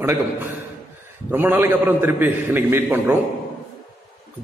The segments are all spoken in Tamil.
வணக்கம். ரொம்ப நாளைக்கு அப்புறம் திருப்பி இன்னைக்கு மீட் பண்றோம்.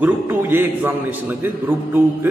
குரூப் டூ ஏ எக்ஸாமினேஷனுக்கு குரூப் டூக்கு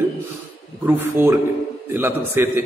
குரூப் ஃபோருக்கு எல்லாத்துக்கும் சேர்த்து.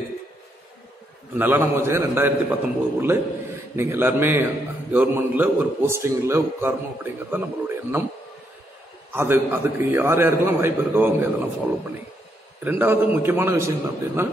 நல்லா நம்ம வச்சுக்க ரெண்டாயிரத்தி பத்தொம்போதுக்குள்ள நீங்க எல்லாருமே கவர்மெண்ட்ல ஒரு போஸ்டிங்ல உட்காரணும் அப்படிங்கறது நம்மளுடைய எண்ணம். அது அதுக்கு யார் யாருக்கெல்லாம் வாய்ப்பு இருக்கோ அவங்க இதெல்லாம் ஃபாலோ பண்ணி ரெண்டாவது முக்கியமான விஷயம் என்ன அப்படின்னா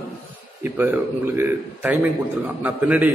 இப்போ உங்களுக்கு டைமிங் கொடுத்துருக்கான். நான் பின்னாடி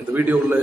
இந்த வீடியோவில்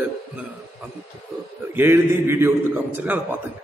எழுதி வீடியோ எடுத்து காமிச்சிருக்கேன் அதை பார்த்துங்க.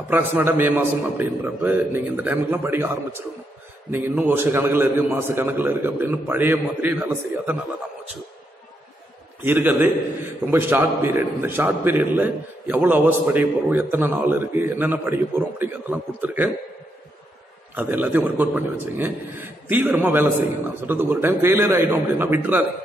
அப்ராக்சிமேட்டாக மே மாதம் அப்படின்றப்ப நீங்கள் இந்த டைமுக்குலாம் படிக்க ஆரம்பிச்சிடணும். நீங்கள் இன்னும் வருஷ கணக்கில் இருக்குது மாத கணக்கில் இருக்குது அப்படின்னு பழைய மாதிரியே வேலை செய்யாத நல்லா நம்ம வச்சு இருக்கிறது ரொம்ப ஷார்ட் பீரியட் இந்த ஷார்ட் பீரியடில் எவ்வளோ ஹவர்ஸ் படிக்க போகிறோம் எத்தனை நாள் இருக்குது என்னென்ன படிக்க போகிறோம் அப்படிங்கிறதெல்லாம் கொடுத்துருக்கேன். அது எல்லாத்தையும் ஒர்க் அவுட் பண்ணி வச்சுங்க. தீவிரமாக வேலை செய்யுங்க. நான் சொல்கிறது ஒரு டைம் ஃபெயிலியர் ஆகிட்டோம் அப்படின்னா விட்டுறாதீங்க.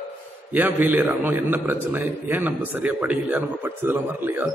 ஏன் ஃபெயிலியர் ஆகணும் என்ன பிரச்சனை? ஏன் நம்ம சரியா படிக்கலையா? நம்ம படிச்சதெல்லாம் வரலையா?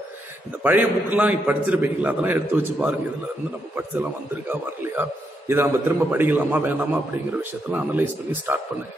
இந்த பழைய புக்கெல்லாம் படிச்சிருப்பீங்களா? அதெல்லாம் எடுத்து வச்சு பாருங்க. இதுல இருந்து நம்ம படிச்சதெல்லாம் வந்திருக்கா? வரலையா? இதை நம்ம திரும்ப படிக்கலாமா? வேணாமா அப்படிங்கிற விஷயத்தெல்லாம் அனலைஸ் பண்ணி ஸ்டார்ட் பண்ணுங்க.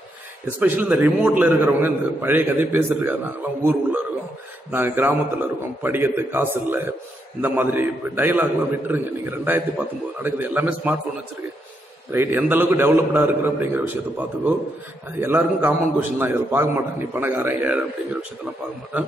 எஸ்பெஷலி இந்த ரிமோட்ல இருக்கிறவங்க இந்த பழைய கதை பேசிட்டு இருக்காரு நாங்கெல்லாம் ஊர் உள்ள இருக்கோம். நாங்கள் கிராமத்துல இருக்கோம். படிக்கிறதுக்கு காசு இல்லை. இந்த மாதிரி டைலாக்லாம் விட்டுருங்க. நீங்க ரெண்டாயிரத்தி பத்தொன்பது நடக்குது. எல்லாமே ஸ்மார்ட் போன் வச்சுருக்கேன் ரைட் எந்த அளவுக்கு டெவலப்டா இருக்கிற அப்படிங்கிற விஷயத்த பார்த்துக்கோ. எல்லாருக்கும் காமன் கொஷின் தான். இதில் பார்க்க மாட்டேன். நீ பணக்காரன் ஏழை அப்படிங்கிற விஷயத்தெல்லாம் பார்க்க மாட்டேன்.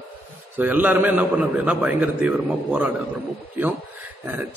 ஸோ எல்லாருமே என்ன பண்ண அப்படின்னா பயங்கர தீவிரமாக போராடு. அது ரொம்ப முக்கியம்.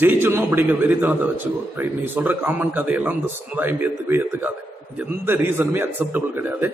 ஜெயிச்சணும் அப்படிங்கிற வெறித்தனத்தை வச்சுக்கோ. ரைட் நீ சொல்ற காமன் கதையெல்லாம் இந்த சமுதாயம் ஏற்றுக்கவே ஏற்றுக்காது எந்த ரீசனுமே அக்செப்டபிள் கிடையாது.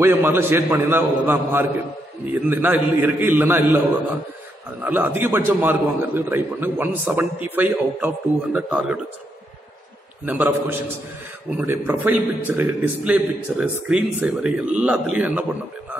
ஓஎம்ஆர்ல ஷேட் பண்ணியிருந்தா மார்க்கு மார்க் என்னன்னா இல்லை இருக்கு இல்லைன்னா இல்லை அவ்வளோதான் அதனால அதிகபட்ச மார்க் வாங்குறதுக்கு ட்ரை பண்ணு. One seventy five out of two hundred target வச்சிருக்கோம் நம்பர் ஆஃப் கொஷின்ஸ் உன்னுடைய profile picture display picture screen saver எல்லாத்துலேயும் என்ன பண்ண அப்படின்னா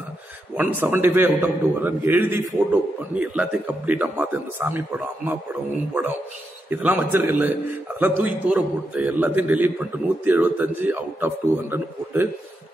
one seventy five out of two hundred எழுதி ஃபோட்டோ பண்ணி எல்லாத்தையும் கம்ப்ளீட்டாக மாற்றி அந்த சாமி படம் அம்மா படம் உன் படம் இதெல்லாம் வச்சிருக்கல அதெல்லாம் தூக்கி தூர போட்டு எல்லாத்தையும் டெலீட் பண்ணிட்டு நூற்றி எழுபத்தஞ்சு அவுட் ஆஃப் டூ ஹண்ட்ரட்னு போட்டு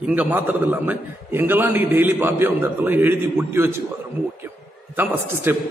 இங்கே மாத்துறது இல்லாமல் எங்கெல்லாம் நீ டெய்லி பாப்பியோ அந்த இடத்துல எழுதி ஒட்டி வச்சுக்கோ. அது ரொம்ப முக்கியம். இதுதான் ஃபர்ஸ்ட் ஸ்டெப்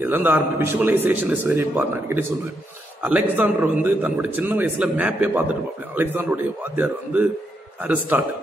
இதுல இருந்து ஆரம்பி விஷுவலைசேஷன் இஸ் வெரி இம்பார்ட்டன் அடிக்கடி சொல்லுவேன். அலெக்சாண்டர் வந்து தன்னுடைய சின்ன வயசுல மேப்பே பார்த்துட்டு பார்ப்பேன் அலெக்சாண்டருடைய வாத்தியார் வந்து அரிஸ்டாட்டில்.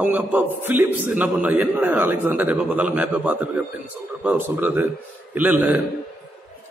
அவங்க அப்பா பிலிப்ஸ் என்ன பண்ண என்ன அலெக்சாண்டர் எப்போ பார்த்தாலும் மேப்பே பார்த்துட்டு அப்படின்னு சொல்றப்ப அவர் சொல்றது இல்லை இல்லை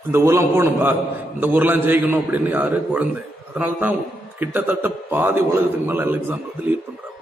இந்த ஊர்லாம் போகணும்பா. இந்த ஊர்லாம் ஜெயிக்கணும் அப்படின்னு யாரு? குழந்தை. அதனால தான் கிட்டத்தட்ட பாதி உலகத்துக்கு மேலே அலெக்சாண்டர் வந்து லீட் பண்றாங்க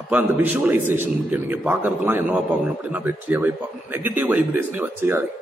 அப்போ அந்த விஷுவலைசேஷன் முக்கியம். நீங்கள் பார்க்கறதுலாம் என்னவா பார்க்கணும் அப்படின்னா வெற்றியாவே பார்க்கணும். நெகட்டிவ் வைப்ரேஷனே வச்சுக்காதீங்க.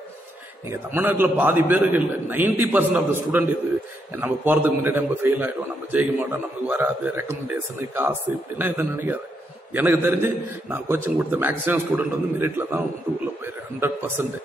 நீங்கள் தமிழ்நாட்டில் பாதி பேருக்கு இல்லை ninety percent of the student இது. நம்ம போகிறதுக்கு முன்னாடி நம்ம ஃபெயில் ஆகிடும் நம்ம ஜெயிக்க மாட்டோம் நமக்கு வராது ரெக்கமெண்டேஷனு காசு இப்படின்னா எதுவும் நினைக்காது எனக்கு தெரிஞ்சு நான் கோச்சிங் கொடுத்த மேக்ஸிமம் ஸ்டூடெண்ட் வந்து மெரிட்டில் தான் வந்து உள்ளே போயிடுறேன் ஹண்ட்ரட் பர்சன்ட்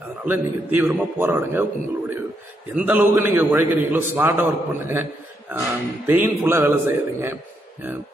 அதனால் நீங்கள் தீவிரமாக போராடுங்க உங்களுடைய எந்த அளவுக்கு நீங்கள் உழைக்கிறீங்களோ ஸ்மார்ட்டாக ஒர்க் பண்ணுங்கள் பெயின்ஃபுல்லாக வேலை செய்யாதீங்க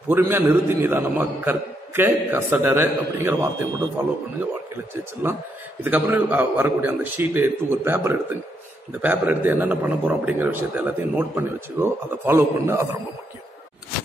பொறுமையாக நிறுத்தி நிதானமாக கற் க கசடர அப்படிங்கிற வார்த்தையை மட்டும் ஃபாலோ பண்ணுங்க வாழ்க்கையில ஜெயிச்சிடலாம். இதுக்கப்புறம் வரக்கூடிய அந்த ஷீட்டை எடுத்து ஒரு பேப்பர் எடுத்துங்க. இந்த பேப்பர் எடுத்து என்னென்ன பண்ண போறோம் அப்படிங்கிற விஷயத்த எல்லாத்தையும் நோட் பண்ணி வச்சுக்கோ அதை ஃபாலோ பண்ணு அது ரொம்ப முக்கியம்.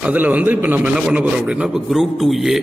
அதில் வந்து இப்போ நம்ம என்ன பண்ண போறோம் அப்படின்னா இப்போ group two A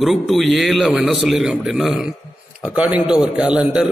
group two ஏல அவன் என்ன சொல்லியிருக்கான் அப்படின்னா according to our calendar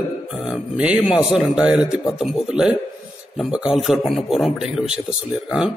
May மாதம் ரெண்டாயிரத்தி பத்தொம்போதில் நம்ம கால்ஃபர் பண்ண போகிறோம் அப்படிங்கிற விஷயத்த சொல்லியிருக்கான்.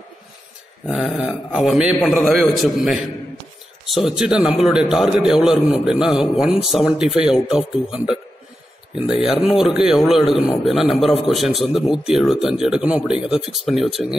அவன் மே பண்ணுறதாவே வச்சுப்போமே ஸோ வச்சுட்டா நம்மளுடைய டார்கெட் எவ்வளோ இருக்கணும் அப்படின்னா one seventy five out of two hundred இந்த இரநூறுக்கு எவ்வளோ எடுக்கணும் அப்படின்னா நம்பர் ஆஃப் கொஷின்ஸ் வந்து நூற்றி எழுபத்தஞ்சு எடுக்கணும் அப்படிங்கிறத ஃபிக்ஸ் பண்ணி வச்சுங்க.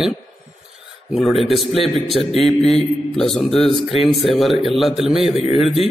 உங்களுடைய டிஸ்பிளே பிக்சர் டிபி ப்ளஸ் வந்து ஸ்க்ரீன் சேவர் எல்லாத்துலேயுமே இதை எழுதி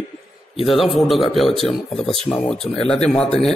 இதை தான் ஃபோட்டோ காப்பியாக வச்சுக்கணும். அதை ஃபஸ்ட் நாம வச்சுக்கணும். எல்லாத்தையும் மாற்றுங்க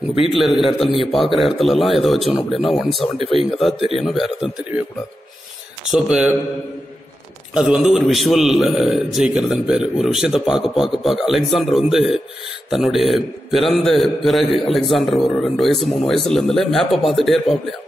உங்கள் வீட்டில் இருக்கிற இடத்துல நீங்கள் பார்க்குற இடத்துலலாம் எதை வச்சுக்கணும் அப்படின்னா ஒன் செவன்ட்டி ஃபைவ் இங்கே தான் தெரியணும். வேறு எதுவும் தெரியவே கூடாது. ஸோ இப்போ அது வந்து ஒரு விஷுவல் ஜெயிக்கிறதுன்னு பேர். ஒரு விஷயத்த பார்க்க பார்க்க பார்க்க. அலெக்சாண்டர் வந்து தன்னுடைய பிறந்த பிறகு அலெக்சாண்டர் ஒரு ரெண்டு வயசு மூணு வயசுல இருந்துல மேப்பை பார்த்துட்டே இருப்பாப்லையா?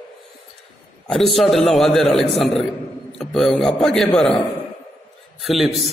அரிஸ்டாட்டில் தான் வாத்தியார் அலெக்சாண்டருக்கு. அப்ப அவங்க அப்பா கேட்பாரா பிலிப்ஸ்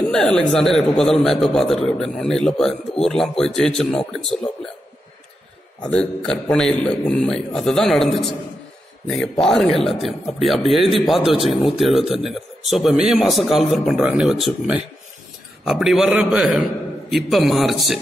என்ன அலெக்சாண்டர் எப்போ பார்த்தாலும் மேப்பை பார்த்துட்டு அப்படின்னு. ஒன்றும் இல்லைப்பா இந்த ஊர்லாம் போய் ஜெயிச்சிடணும் அப்படின்னு சொல்லாப்லையா அது கற்பனை இல்லை உண்மை. அதுதான் நடந்துச்சு. நீங்க பாருங்க எல்லாத்தையும். அப்படி அப்படி எழுதி பார்த்து வச்சுங்க நூத்தி எழுபத்தஞ்சுங்கிறது ஸோ இப்போ மே மாசம் கால்ஃபர் பண்றாங்கன்னே வச்சுக்கோமே. அப்படி வர்றப்ப இப்ப மார்ச்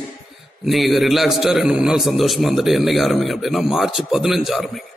நீங்க ரிலாக்ஸ்டா ரெண்டு மூணு நாள் சந்தோஷமா வந்துட்டு என்னைக்கு ஆரம்பிங்க அப்படின்னா மார்ச் பதினஞ்சு ஆரம்பிங்க.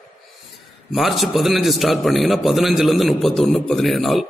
மார்ச் பதினஞ்சு ஸ்டார்ட் பண்ணீங்கன்னா பதினஞ்சுல இருந்து பதினேழு நாள்.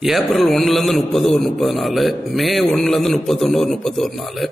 ஏப்ரல் ஒன்னுல இருந்து முப்பது ஒரு முப்பது நாள். மே ஒன்னுல இருந்து ஒரு முப்பத்தொரு நாள்.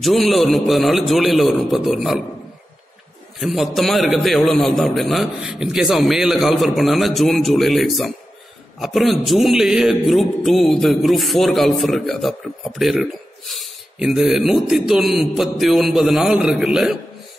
ஜூன்ல ஒரு முப்பது நாள். ஜூலைல ஒரு முப்பத்தொரு நாள். மொத்தமாக இருக்கிறது எவ்வளோ நாள் தான் அப்படின்னா இன்கேஸ் அவன் மேல கால்ஃபர் பண்ணான்னா ஜூன் ஜூலையில் எக்ஸாம் அப்புறம் ஜூன்லேயே குரூப் டூ இது குரூப் ஃபோர் கால்ஃபர் இருக்கு. அது அப்படி அப்படியே இருக்கட்டும். இந்த நூற்றி தொன் முப்பத்தி ஒன்பது நாள் இருக்குல்ல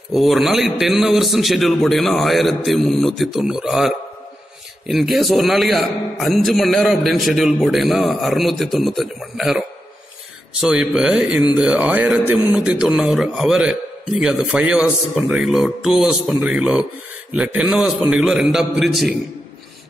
ஒவ்வொரு நாளைக்கு டென் ஹவர்ஸ்னு ஷெட்யூல் போட்டிங்கன்னா ஆயிரத்தி முந்நூற்றி தொண்ணூறு ஆறு இன்கேஸ் ஒரு நாளைக்கு அ- அஞ்சு மணி நேரம் அப்படின்னு ஷெட்யூல் போட்டிங்கன்னா அறுநூத்தி தொண்ணூத்தஞ்சு மணி நேரம். ஸோ இப்போ இந்த ஆயிரத்தி முந்நூற்றி தொண்ணூறு அவரை நீங்கள் அது ஃபைவ் ஹவர்ஸ் பண்ணுறீங்களோ டூ ஹவர்ஸ் பண்ணுறீங்களோ இல்லை டென் ஹவர்ஸ் பண்ணுறீங்களோ ரெண்டாக பிரிச்சிங்க.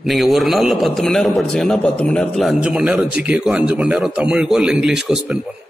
நீங்கள் ஒரு நாளில் பத்து மணி நேரம் படிச்சீங்கன்னா பத்து மணி நேரத்தில் அஞ்சு மணி நேரம் ஜிகேக்கோ அஞ்சு மணி நேரம் தமிழுக்கோ இல்லை இங்கிலீஷ்க்கோ ஸ்பெண்ட் பண்ணும்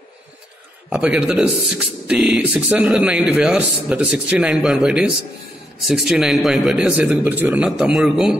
அப்போ கிட்டத்தட்ட sixty six hundred ninety five hours that sixty nine point five days sixty nine point five days எதுக்கு பிரிச்சு வரும்னா தமிழுக்கும்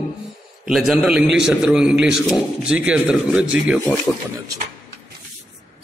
இல்லை ஜென்ரல் இங்கிலீஷ் எடுத்துருவோம் இங்கிலீஷ்க்கும் ஜிகே எடுத்துருக்கிற ஜிகேக்கும் ஒர்க் அவுட் பண்ணி வச்சுருவோம்.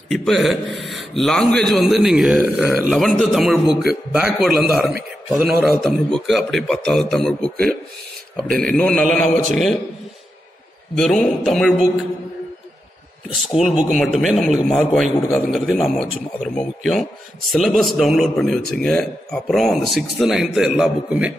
இப்ப லாங்குவேஜ் வந்து நீங்க லெவன்த்து தமிழ் புக்கு பேக்வேர்ட்ல இருந்து ஆரம்பிங்க. பதினோராவது தமிழ் புக்கு அப்படியே பத்தாவது தமிழ் புக்கு அப்படின்னு இன்னொரு நல்ல ஞாபகம் வச்சுங்க. வெறும் தமிழ் புக் ஸ்கூல் புக்கு மட்டுமே நம்மளுக்கு மார்க் வாங்கி கொடுக்காதுங்கிறதையும் நாம வச்சிடணும் அது ரொம்ப முக்கியம். சிலபஸ் டவுன்லோட் பண்ணி வச்சுங்க. அப்புறம் அந்த சிக்ஸ்த்து நைன்த்து எல்லா புக்குமே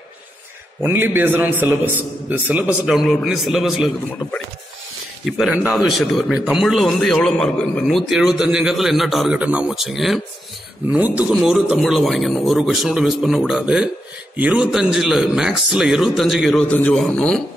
only based on syllabus syllabus download பண்ணி சிலபஸ்ல இருக்கிறது மட்டும் படிக்கும் இப்ப ரெண்டாவது விஷயத்து வருமே தமிழ்ல வந்து எவ்வளவு மார்க் நூத்தி எழுபத்தஞ்சுங்கிறதுல என்ன டார்கெட் நாம வச்சுங்க நூத்துக்கு நூறு தமிழ்ல வாங்கிடணும். ஒரு கொஸ்டின் கூட மிஸ் பண்ண கூடாது இருபத்தஞ்சுல மேக்ஸ்ல இருபத்தஞ்சுக்கு இருபத்தஞ்சு வாங்கணும்.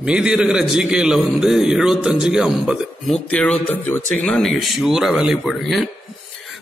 மீதி இருக்கிற ஜிகேல வந்து எழுபத்தஞ்சுக்கு ஐம்பது நூத்தி எழுபத்தஞ்சு வச்சீங்கன்னா நீங்க ஷியூரா வேலைக்கு போயிடுவீங்க.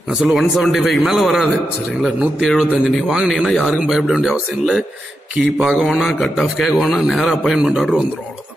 நான் சொல்ல ஒன் செவன்டி ஃபைவ் மேல வராது. சரிங்களா? நூத்தி எழுபத்தஞ்சு நீங்க வாங்கினீங்கன்னா யாருக்கும் பயப்பட வேண்டிய அவசியம் இல்லை. கீ பார்க்க வேணாம் கட் ஆஃப் கேட்க வேணாம் நேரம் அப்பாயின்மெண்ட் ஆர்டர் வந்துடும் அவ்வளோ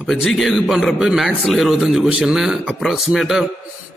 அப்ப ஜிகேக்கு பண்றப்ப மேக்ஸ்ல இருபத்தஞ்சு கொஸ்டின் அப்ராக்சிமேட்டா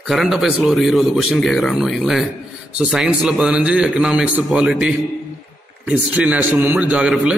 கரண்ட் அஃபேர்ஸ்ல ஒரு இருபது கொஸ்டின் கேட்கறான்னு வைங்களேன் ஸோ சயின்ஸ்ல பதினஞ்சு economics polity history national movement ஜாகிரபியில்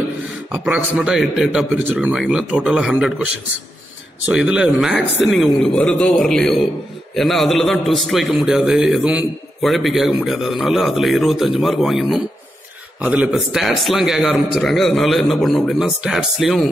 அப்ராக்சிமேட்டா எட்டு எட்டா பிரிச்சிருக்கணும் வைங்களேன் டோட்டலாக ஹண்ட்ரட் கொஸ்டின்ஸ் ஸோ இதில் மேக்ஸ் நீங்கள் உங்களுக்கு வருதோ வரலையோ ஏன்னா அதில் தான் ட்விஸ்ட் வைக்க முடியாது எதுவும் குழப்பி கேட்க முடியாது. அதனால அதில் இருபத்தஞ்சு மார்க் வாங்கிடணும். அதில் இப்போ ஸ்டாட்ஸ்லாம் கேட்க ஆரம்பிச்சிடுறாங்க. அதனால என்ன பண்ணணும் அப்படின்னா ஸ்டாட்ஸ்லையும்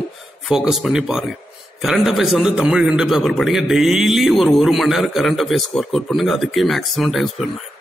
ஃபோக்கஸ் பண்ணி பாருங்க. கரண்ட் அஃபேர்ஸ் வந்து தமிழ் ஹிண்டு பேப்பர் படிங்க. டெய்லி ஒரு ஒரு மணி நேரம் கரண்ட் அஃபேர்ஸ்க்கு ஒர்க் அவுட் பண்ணுங்க. அதுக்கே மேக்ஸிமம் டைம் ஸ்பெண்ட் ஆகும்.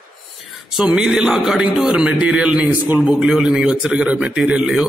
ஸோ மீதியெல்லாம் அக்கார்டிங் டு ஒரு மெட்டீரியல் நீங்கள் ஸ்கூல் புக்லேயோ இல்லை நீங்கள் வச்சிருக்கிற மெட்டீரியல்லையோ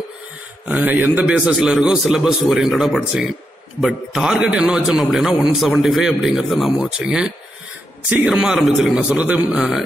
எந்த பேசஸில் இருக்கோ சிலபஸ் ஓரியன்டாக படிச்சிங்க. பட் டார்கெட் என்ன வச்சோம் அப்படின்னா ஒன் செவன்டி ஃபைவ் அப்படிங்கறத நாம வச்சுங்க. சீக்கிரமாக ஆரம்பிச்சிருக்கு நான் சொல்றது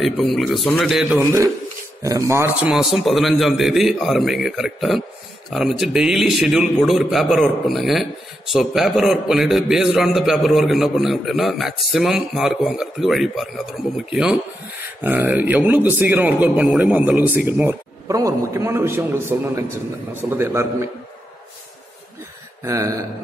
இப்போ உங்களுக்கு சொன்ன டேட் வந்து மார்ச் மாதம் பதினஞ்சாம் தேதி ஆரம்பிங்க கரெக்டாக ஆரம்பிச்சு டெய்லி ஷெட்யூல் போட்டு ஒரு பேப்பர் ஒர்க் பண்ணுங்க. ஸோ பேப்பர் ஒர்க் பண்ணிட்டு based on the paper work என்ன பண்ணுங்க அப்படின்னா மேக்ஸிமம் மார்க் வாங்குறதுக்கு வழி பாருங்க. அது ரொம்ப முக்கியம். எவ்வளவுக்கு சீக்கிரம் ஒர்க் அவுட் பண்ண முடியுமோ அந்த அளவுக்கு சீக்கிரமா ஒர்க் அப்புறம் ஒரு முக்கியமான விஷயம் உங்களுக்கு சொல்லணும்னு நினைச்சிருந்தேன். நான் சொல்றது எல்லாருக்குமே.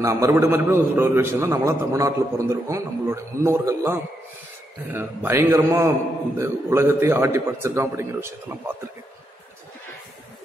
நான் மறுபடியும் மறுபடியும் சொல்ற ஒரு விஷயம் தான் நம்மளாம் தமிழ்நாட்டில் பிறந்திருக்கோம். நம்மளுடைய முன்னோர்கள்லாம் பயங்கரமா இந்த உலகத்தையே ஆட்டி படிச்சிருக்கான் அப்படிங்கிற விஷயத்தெல்லாம் பார்த்துருக்கேன்.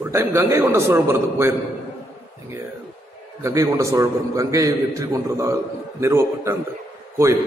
ஒரு டைம் கங்கை கொண்ட சோழபுரத்துக்கு போயிருந்தோம். இங்க கங்கை கொண்ட சோழபுரம் கங்கையை வெற்றி கொன்றதால் நிறுவப்பட்ட அந்த கோயில்.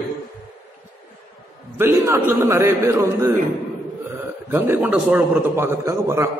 வெளிநாட்டிலேருந்து நிறைய பேர் வந்து அஹ், கங்கை கொண்ட சோழபுரத்தை பார்க்கறதுக்காக வரான்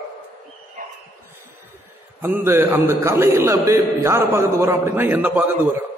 அந்த அந்த கலையில அப்படியே யாரை பார்க்கறது வரான் அப்படின்னா என்ன பார்க்கறது வரான்.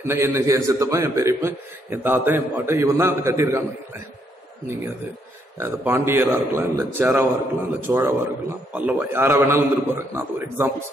என்ன என்ன என் சித்தப்பன் என் பெரியப்பன் என் தாத்தன் என் பாட்டன் இவன் தான் அது கட்டியிருக்காங்க வைங்களேன். நீங்க அது அது பாண்டியரா இருக்கலாம் இல்ல சேராவா இருக்கலாம் இல்ல சோழாவா இருக்கலாம் பல்லவா யாரா வேணாலும் இருந்துட்டு போகிறாங்க நான் அது ஒரு எக்ஸாம்பிள்ஸ்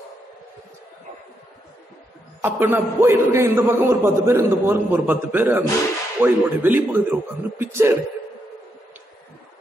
அப்ப நான் போயிட்டு இருக்கேன் இந்த பக்கம் ஒரு பத்து பேர் இந்த பக்கம் ஒரு பத்து பேர் அந்த கோயிலோட வெளிப்பகுதியில் உட்காந்து பிச்சை எடுக்க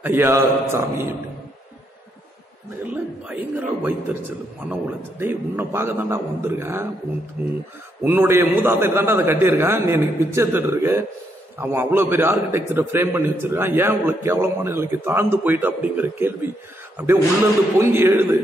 ஐயா சாமி எல்லாம் பயங்கர வைத்தறிச்சல் மன உளைச்சல். டேய் உன்னை பார்க்க தாண்டா வந்திருக்கேன். உன்- உன்னுடைய மூதாத்தை தாண்டா அதை கட்டியிருக்கேன். நீ எனக்கு பிச்சை எடுத்துட்டு இருக்க. அவன் அவ்வளோ பெரிய ஆர்கிடெக்சரை ஃப்ரேம் பண்ணி வச்சிருக்கான். ஏன் இவ்வளவு கேவலமான நிலைக்கு தாழ்ந்து போயிட்டு அப்படிங்கிற கேள்வி. அப்படியே உள்ளேருந்து பொங்கி எழுது.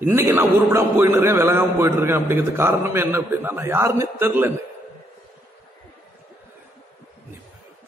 இன்னைக்கு நான் உருப்படாம போயிட்டு இருக்கேன் விலகாம போயிட்டு இருக்கேன் அப்படிங்கிறது காரணமே என்ன அப்படின்னா நான் யாருன்னே தெரில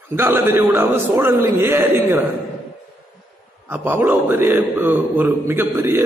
வங்காள விரிவுடாவது சோழர்களின் ஏரிங்கிறாங்க அப்போ அவ்வளோ பெரிய ஒரு மிகப்பெரிய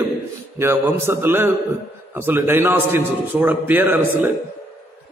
வம்சத்தில் வம்சத்துல நான் சொல்ல டைனாஸ்டின்னு சொல்லுவோம் சோழ பேரரசில்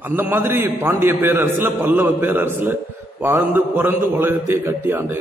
அந்த மாதிரி பாண்டிய பேரரசுல பல்லவ பேரரசுல வாழ்ந்து பிறந்து உலகத்தையே கட்டி ஆண்ட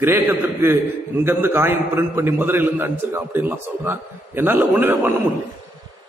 கிரேக்கத்திற்கு இங்கிருந்து காயின் பிரிண்ட் பண்ணி மதுரையில இருந்து அனுப்பிச்சிருக்கான் அப்படின்லாம் சொல்கிறேன் என்னால ஒண்ணுமே பண்ண முடியல.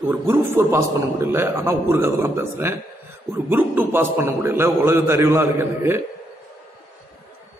ஒரு குரூப் ஃபோர் பாஸ் பண்ண முடியல. ஆனா ஊருக்கு அதெல்லாம் பேசுறேன். ஒரு குரூப் டூ பாஸ் பண்ண முடியல. உலகத்து அறிவுலாம் இருக்கு எனக்கு.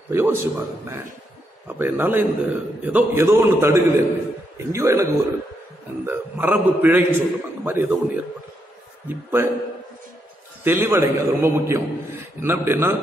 இப்ப யோசிச்சு பாருங்க அப்ப என்னால இந்த ஏதோ ஏதோ ஒன்று தடுக்குது எனக்கு. எங்கேயோ எனக்கு ஒரு அந்த மரபு பிழைன்னு சொல்றோம் அந்த மாதிரி ஏதோ ஒன்று ஏற்படும் இப்ப தெளிவடைங்க. அது ரொம்ப முக்கியம். என்ன அப்படின்னா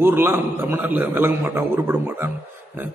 ஊர்லாம் தமிழ்நாட்டில் விளங்க மாட்டான் உருப்பட மாட்டான்.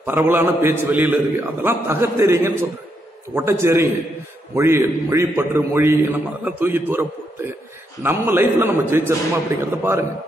பரவலான பேச்சு வெளியில் இருக்கு. அதெல்லாம் தகத்தெறிங்கன்னு சொல்றேன் ஒட்டச்சேரிங்க மொழி மொழி பற்று மொழி நம்ம அதெல்லாம் தூக்கி தூர போட்டு நம்ம லைஃப்ல நம்ம ஜெயிச்சிருக்கோமா அப்படிங்கிறத பாருங்க.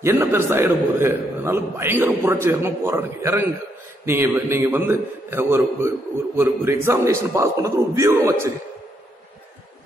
என்ன பெருசாகிட போகுது? அதனால பயங்கர புரட்சிகரமாக போராடுங்க இறங்க நீங்க நீங்க வந்து ஒரு ஒரு- ஒரு எக்ஸாமினேஷன் பாஸ் பண்ணதுக்கு ஒரு வியூகம் வச்சிருக்கீங்க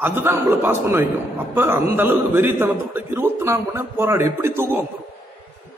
அதுதான் நம்மள பாஸ் பண்ண வைக்கும். அப்போ அந்த அளவுக்கு வெறித்தனத்தோட இருபத்தி நாலு மணி நேரம் போராடி எப்படி தூக்கம் வந்துடும்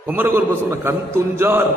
குமரகுருப்ப சொன்ன கண் துஞ்சார்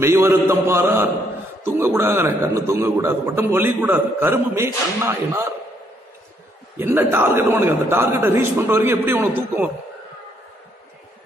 மெய் வருத்தம் பாரார். தூங்கக்கூடாதுங்கிறேன் கண்ணு தூங்கக்கூடாது உடம்பு வலி கூடாது கரும்பு மே கண்ணாயினார் என்ன டார்கெட் உனக்கு? அந்த டார்கெட்டை ரீச் பண்ற வரைக்கும் எப்படி உனக்கு தூக்கம் வரும்?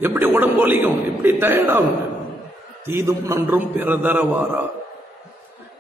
எப்படி உடம்பு வலிக்கும்? எப்படி டயர்ட் ஆகும்? தீதும் நன்றும் பிறதர வாரா.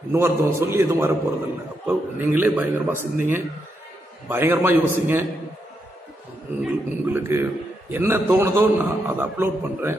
இன்னொருத்தவங்க சொல்லி எதுவும் வர போறதில்லை அப்போ நீங்களே பயங்கரமா சிந்திங்க. பயங்கரமாக யோசிங்க. உங்களுக்கு உங்களுக்கு என்ன தோணுதோ நான் அதை அப்லோட் பண்ணுறேன்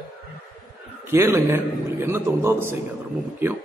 கேளுங்க உங்களுக்கு என்ன தோணுதோ அதை செய்யுங்க. அது ரொம்ப முக்கியம்.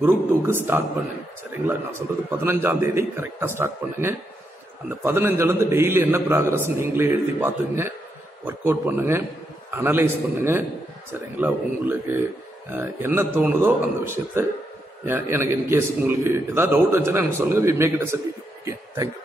குரூப் டூக்கு ஸ்டார்ட் பண்ணுங்க. சரிங்களா? நான் சொல்றது பதினஞ்சாம் தேதி கரெக்டாக ஸ்டார்ட் பண்ணுங்க. அந்த பதினஞ்சுலேருந்து டெய்லி என்ன ப்ராக்ரஸ் நீங்களே எழுதி பார்த்துங்க ஒர்க் அவுட் பண்ணுங்க. அனலைஸ் பண்ணுங்க. சரிங்களா? உங்களுக்கு என்ன தோணுதோ அந்த விஷயத்த எனக்கு இன்கேஸ் உங்களுக்கு ஏதாவது டவுட் வச்சுன்னா எனக்கு சொல்லுங்கள் we make it as okay thank you